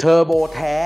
เทอร์โบแท้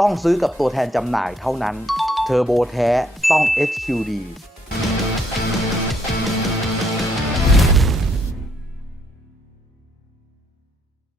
ต้องซื้อกับตัวแทนจำหน่ายเท่านั้น เทอร์โบแท้ต้อง HQD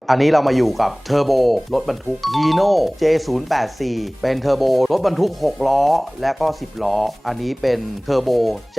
อันนี้เรามาอยู่กับเทอร์โบรถบรรทุก Hino J084 เป็นเทอร์โบรถบรรทุก 6 ล้อ และก็ 10 ล้อ อันนี้เป็นเทอร์โบ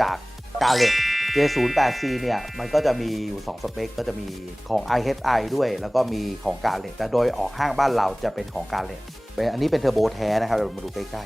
จากกาเล t J084 เนี่ยมันก็จะมีอยู่ 2 สเปค ก็จะมีของ IHI ด้วย แล้วก็มีของกาเล t แต่โดยออกห้างบ้านเราจะเป็นของกาเล t เป็นอันนี้เป็นเทอร์โบแท้นะครับเรามาดูใกล้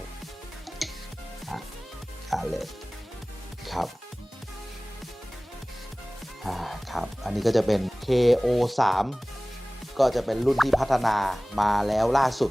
ๆกาเล t ครับอ่าครับ อันนี้ก็จะเป็น KO3 ก็จะเป็นรุ่นที่พัฒนามาแล้วล่าสุด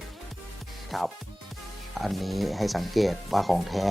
ครับ อันนี้ให้สังเกตว่าของแท้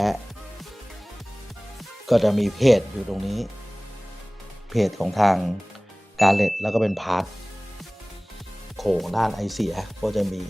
ก็จะมีเพจอยู่ตรงนี้ เพจของทางการเลตแล้วก็เป็นพาร์ทโขงด้านไอเสียก็จะมี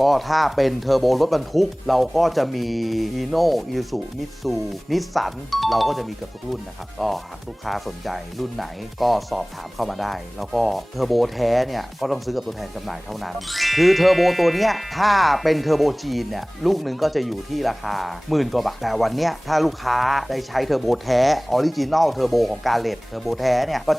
ก็ถ้าเป็นเทอร์โบรถบรรทุก เราก็จะมี h i n o i s u m i t s u Nissan เราก็จะมีเกือบทุกรุ่นนะครับ ก็หากลูกค้าสนใจรุ่นไหนก็สอบถามเข้ามาได้ แล้วก็เทอร์โบแท้เนี่ย ก็ต้องซื้อกับตัวแทนจำหน่ายเท่านั้น คือเทอร์โบตัวเนี้ยถ้าเป็นเทอร์โบจีนเนี่ยลูกหนึ่งก็จะอยู่ที่ราคาหมื่นกว่าบาทแต่วันเนี้ยถ้าลูกค้าได้ใช้เทอร์โบแท้ออริจินอลเทอร์โบของกาเลตเทอร์โบแท้เนี่ยก็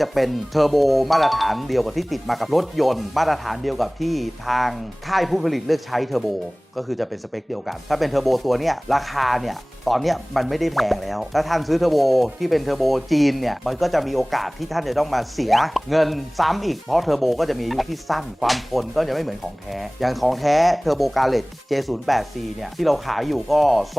จะเป็นเทอร์โบมาตรฐานเดียวกับที่ติดมากับรถยนต์ มาตรฐานเดียวกับที่ทางค่ายผู้ผลิตเลือกใช้เทอร์โบก็คือจะเป็นสเปคเดียวกัน ถ้าเป็นเทอร์โบตัวเนี้ยราคาเนี่ยตอนเนี้ยมันไม่ได้แพงแล้ว ถ้าท่านซื้อเทอร์โบที่เป็นเทอร์โบจีนเนี่ยมันก็จะมีโอกาสที่ท่านจะต้องมาเสียเงินซ้ำอีก เพราะเทอร์โบก็จะมีอายุที่สั้น ความทนก็จะไม่เหมือนของแท้ อย่างของแท้เทอร์โบกาเลต J08C เนี่ยที่เราขายอยู่ก็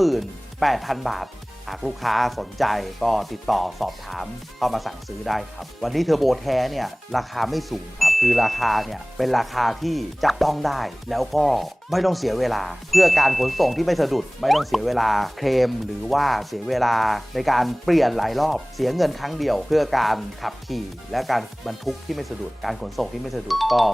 28,000 บาท หากลูกค้าสนใจก็ติดต่อสอบถามเข้ามาสั่งซื้อได้ครับ วันนี้เทอร์โบแท้เนี่ยราคาไม่สูงครับ คือราคาเนี่ยเป็นราคาที่จับต้องได้ แล้วก็ไม่ต้องเสียเวลา เพื่อการขนส่งที่ไม่สะดุด ไม่ต้องเสียเวลาเคลมหรือว่าเสียเวลาในการเปลี่ยนหลายรอบ เสียเงินครั้งเดียว เพื่อการขับขี่ และการบรรทุกที่ไม่สะดุด การขนส่งที่ไม่สะดุด ก็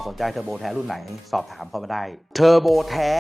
สนใจเทอร์โบแท้รุ่นไหนสอบถามเข้ามาได้ เทอร์โบแท้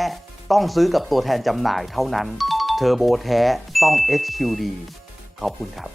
ต้องซื้อกับตัวแทนจำหน่ายเท่านั้น เทอร์โบแท้ต้อง HQD ขอบคุณครับ